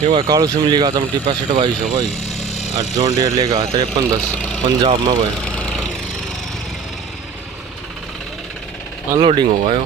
ये भाई कालू सिम लेगा तमटी पैंसठ बाईस है भाई और जोन डेयर लेगा तिरपन दस, पंजाब में भाई। अनलोडिंग होगा यो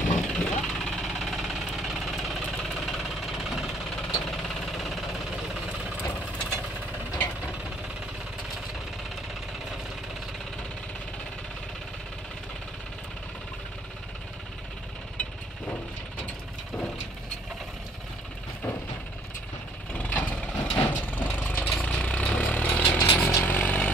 जो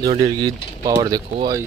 डेर की पावर देखो भाई।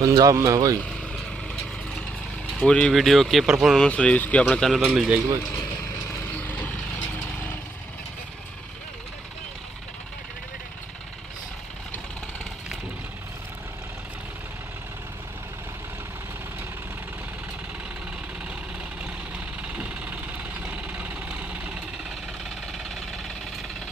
पंजाब में है भाई। पूरी वीडियो की परफॉर्मेंस रही उसकी अपने चैनल पर मिल जाएगी भाई।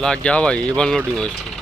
लग गया भाई वन लोडिंग हो इसको।